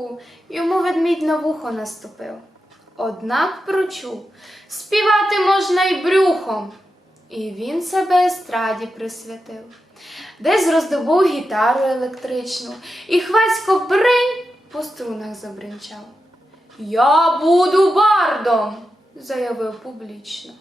голосу, йому ведмідь на вухо наступив. Однак прочув, співати можна й брюхом. І він себе естраді присвятив. Десь роздобув гітару електричну, і хвасько бринь по струнах забринчав. Я буду бардом, заявив публічно,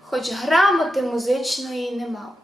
хоч грамоти музичної не мав.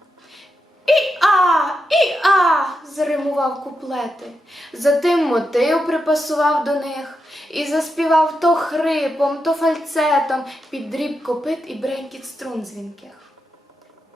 І-а, і-а, заримував куплети, затим мотив припасував до них і заспівав то хрипом, то фальцетом під дріб копит і бренькіт струн дзвінких.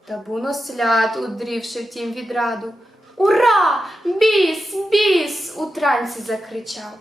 Табун ослят, удрівши втім відраду. Ура! Біс, біс! у трансі закричав.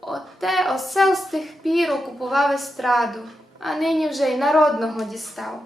Оте осел з тих пір окупував естраду, а нині вже й народного дістав.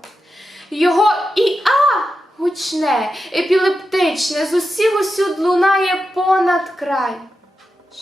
Його і-а гучне, епілептичне, з усіх усюд лунає понад край.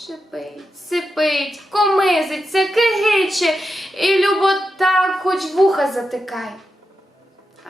Шипить, сипить, комизиться, кигиче, і любо так хоч вуха затикай.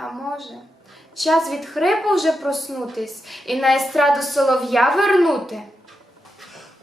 А може, час від хрипу вже проснутись і на естраду солов'я вернути?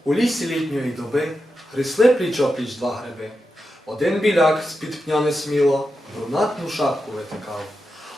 У лісі літньої доби грисли пліч опліч два гриби. Один біляк з-під пня несміло брунатну шапку витикав,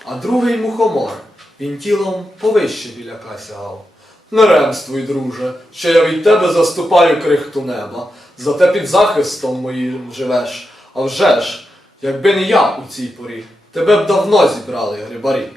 а другий мухомор, він тілом повище біляка сягав. Не ремствуй, друже, що я від тебе заступаю крихту неба, зате під захистом моїм живеш. А вже ж, якби не я у цій порі, тебе б давно зібрали грибарі.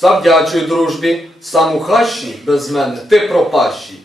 Завдячую дружбі, сам у хащі, без мене ти пропащий.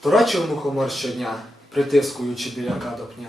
Торачив мухомор щодня, притискуючи біляка до пня.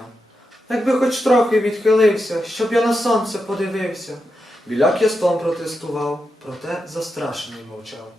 Якби хоч трохи відхилився, щоб я на сонце подивився. Біляк ястом протестував, проте застрашений мовчав.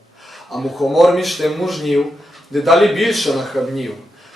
А мухомор між тим мужнів, дедалі більше нахабнів.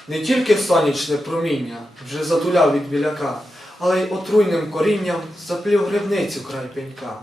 Не тільки сонячне проміння вже затуляв від біляка, але й отруйним корінням заплів грибницю край пенька.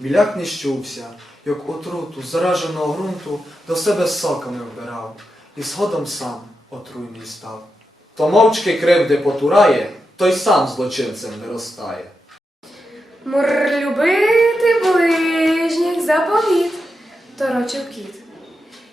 Біляк не щувся, як отруту зараженого ґрунту до себе соками вбирав, і згодом сам отруйний став. То мовчки кривди потурає, той сам злочинцем виростає. Мур любити ближніх заповіт, торочив кіт.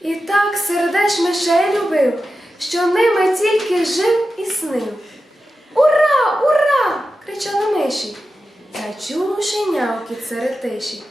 І так сердеч мишей любив, що ними тільки жив і снив. Ура, ура! кричали миші, зачувши нявкіт серед тиші.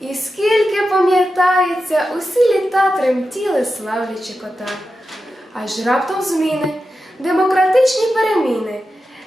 І скільки пам'ятається, усі літа тремтіли славлячи кота. Аж раптом зміни, демократичні переміни.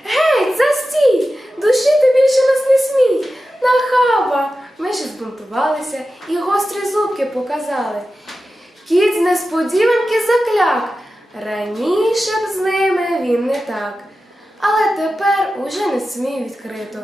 Гей, застій! Душити більше нас не смій! Нахаба! Миші збунтувалися і гострі зубки показали. Кіт з несподіванки закляк. Раніше б з ними він не так. Але тепер уже не смів відкрито.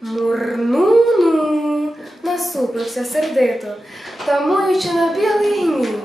Мурну-ну, насупився сердито, тамуючи на білий гнів.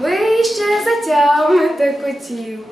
Ви ще затямите котів.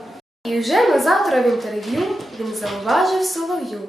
І вже на завтра в інтерв'ю він зауважив солов'ю.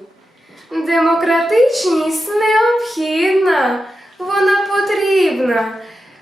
Демократичність необхідна, вона потрібна.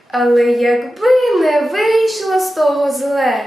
Але якби не вийшло з того зле,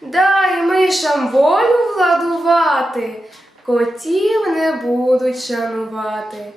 дай мишам волю владувати, котів не будуть шанувати.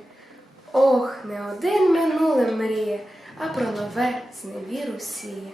Ох, не один минулим мріє, а про нове з невіру сіє.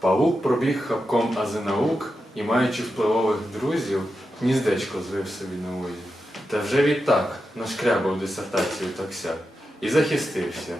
Павук пробіг хапком азинаук і, маючи впливових друзів, гніздечко звив собі на возі. Та вже відтак нашкрябав дисертацію такся і захистився.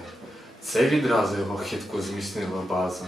Це відразу його хитку зміцнила база.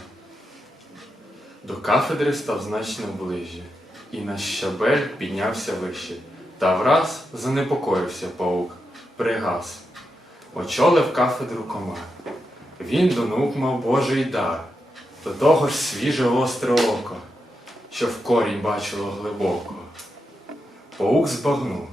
До кафедри став значно ближче, і на щабель піднявся вище. Та враз занепокоївся паук, пригас. Очолив кафедру комар. Він до мав Божий дар, до того ж свіже остре око, що в корінь бачило глибоко. Паук збагнув,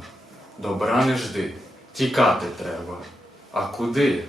добра не жди, тікати треба. А куди?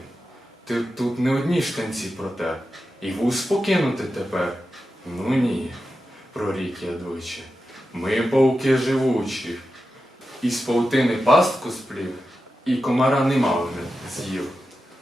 Ти тут не одні штанці протер, і вуз покинути тепер? Ну ні, прорік я двічі. Ми пауки живучі. Із паутини пастку сплів, і комара нема вже з'їв.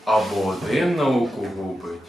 Або один науку губить,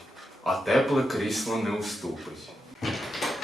а тепле крісло не уступить.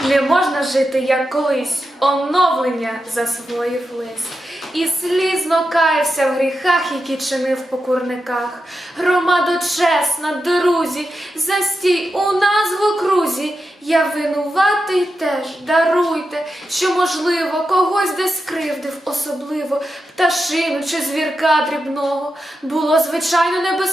Не можна жити, як колись, оновлення засвоїв лис. І слізно каявся в гріхах, які чинив по курниках. Громадо чесна, друзі, застій у нас в окрузі. Я винуватий теж, даруйте, що, можливо, когось десь скривдив особливо, пташину чи звірка дрібного. Було, звичайно, не без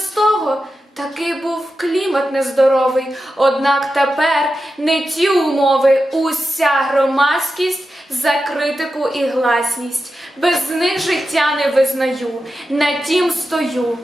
того. Такий був клімат нездоровий, однак тепер не ті умови, уся громадськість за критику і гласність. Без них життя не визнаю, на тім стою.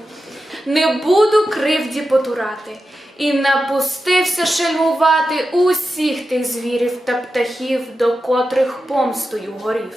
Не буду кривді потурати. І напустився шельмувати усіх тих звірів та птахів, до котрих помстою горів.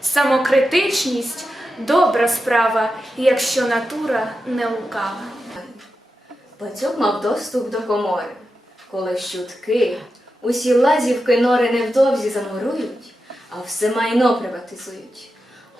Самокритичність добра справа, якщо натура не лукава. Пацюк мав доступ до комори, коли щутки усі лазівки нори невдовзі замурують, а все майно приватизують.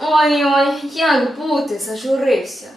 Ой-ой, як бути, зажурився.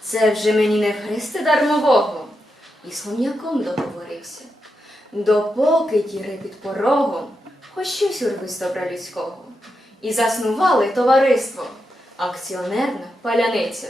Це вже мені не хрести дармового, і з хом'яком договорився. Допоки тіри під порогом, хоч щось урви з добра людського. І заснували товариство, акціонерна паляниця.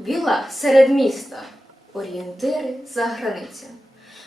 Віла серед міста, орієнтири за границя.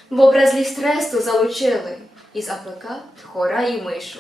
Бо бразлі стресту залучили із АПК хора і мишу.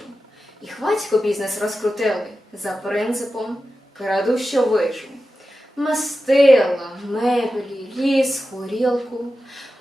І хвацько бізнес розкрутили за принципом краду, що вижу. Мастила, меблі, ліс, горілку,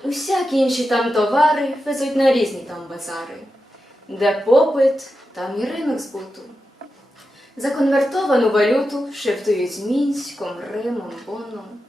усякі інші там товари везуть на різні там базари. Де попит, там і ринок збуту. Законвертовану валюту шифтують Мінськом, Римом, Боном.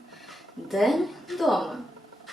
День вдома,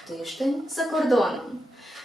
тиждень за кордоном.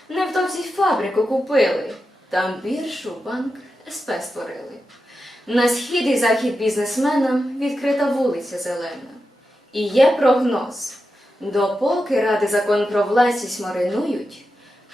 Невдовзі фабрику купили, там біржу, банк, СП створили. На схід і захід бізнесменам відкрита вулиця зелена. І є прогноз. Допоки ради закон про власність маринують,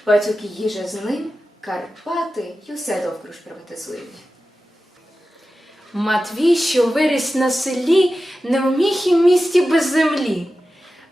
пацюки їже з ним, Карпати й усе довкруж приватизують. Матвій, що виріс на селі, не вміг і місті без землі.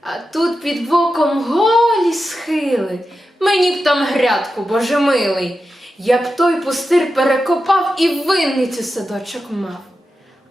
А тут під боком голі схили. Мені б там грядку, боже милий. Я б той пустир перекопав і винницю садочок мав.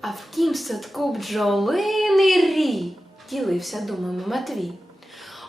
А в тім садку бджолиний рій, ділився думами Матвій.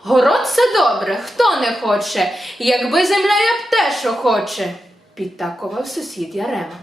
Город це добре, хто не хоче, якби земля я б теж охоче, підтакував сусід Ярема.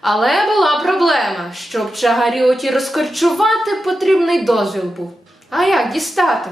Але була проблема, щоб чагарі розкорчувати, потрібний дозвіл був. А як дістати?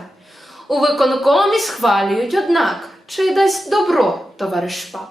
У виконкомі схвалюють, однак, чи дасть добро, товариш Шпак.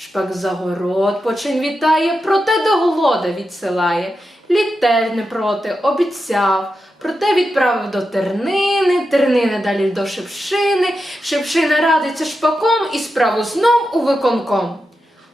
Шпак за город почин вітає, проте до голода відсилає. Літер не проти, обіцяв, проте відправив до тернини, тернини далі до шипшини, шипшина радиться шпаком і справу знов у виконком.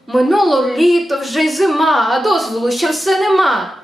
Минуло літо, вже й зима, а дозволу ще все нема.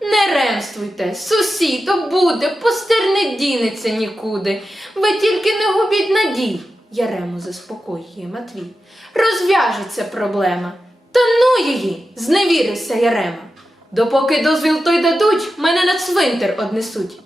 Не ремствуйте, сусідо буде, постир не дінеться нікуди. Ви тільки не губіть надій. Ярему заспокоює Матвій. Розв'яжеться проблема. Та ну її, зневірився Ярема. Допоки дозвіл той дадуть, мене на цвинтар однесуть.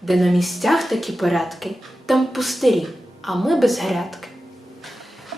Де на місцях такі порядки, там пустирі, а ми без грядки.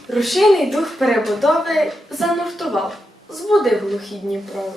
Рушійний дух перебудови зануртував, збудив глухі Дніпрови.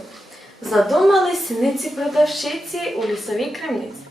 Задумали синиці продавщиці у лісовій крамниці.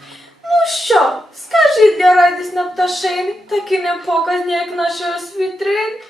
Ну що, скажіть для радість на пташин, такі непоказні, як наші освітрин.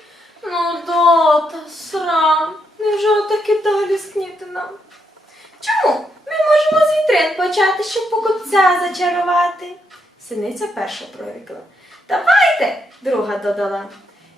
Ну, дота, срам, невже отаки далі скніти нам? Чому? Ми можемо з вітрин почати, щоб покупця зачарувати. Синиця перша прорікла. Давайте, друга додала.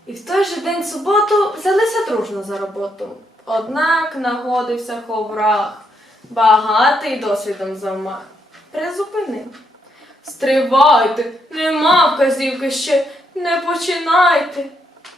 І в той же день суботу взялися дружно за роботу. Однак нагодився ховрах, багатий досвідом замах. Призупинив. Стривайте, нема вказівки ще, не починайте.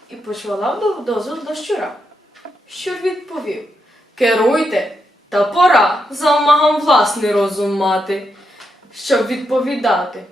І почвала до- дозвіл до щура. Щур відповів Керуйте, та пора замагам власний розум мати, щоб відповідати.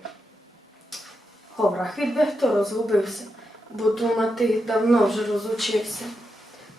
Ховрах від Бехто розгубився, бо думати давно вже розучився.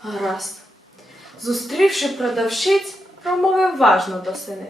Гаразд. Зустрівши продавщиць, промовив важно до синиць.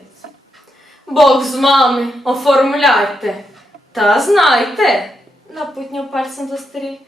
Бог з вами, оформляйте. Та знайте, напутньо пальцем до старі,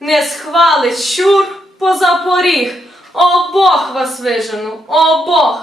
не схвалить щур поза поріг. О Бог вас вижену, о Бог.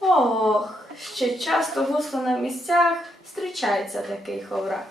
Ох, ще часто густо на місцях зустрічається такий ховрак.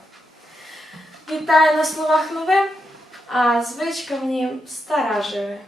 Вітаю на словах нове, а звичка в нім стара живе.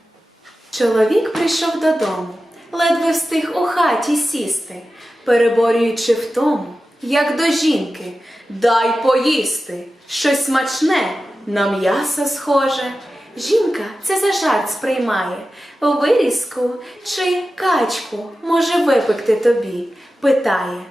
Чоловік прийшов додому, ледве встиг у хаті сісти, переборюючи втому, як до жінки, дай поїсти щось смачне, на м'ясо схоже. Жінка це за жарт сприймає, вирізку чи качку може випекти тобі, питає.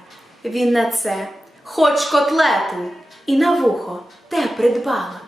Він на це, хоч котлету, і на вухо те придбала.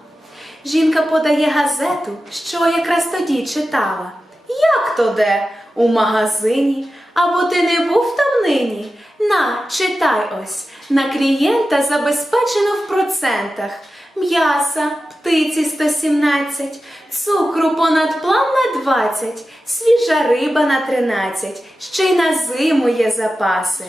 Жінка подає газету, що якраз тоді читала. Як то де? У магазині? Або ти не був там нині? На, читай ось. На клієнта забезпечено в процентах. М'яса, птиці 117, цукру понад план на 20, свіжа риба на 13, ще й на зиму є запаси.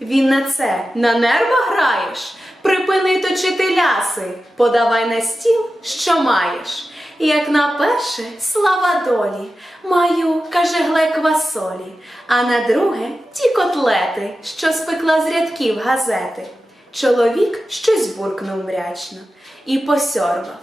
Він на це на нервах граєш? Припини точити ляси, подавай на стіл, що маєш. Як на перше, слава долі, маю, каже глек квасолі, а на друге ті котлети, що спекла з рядків газети. Чоловік щось буркнув мрячно і посьорбав.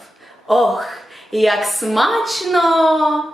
Ох, як смачно!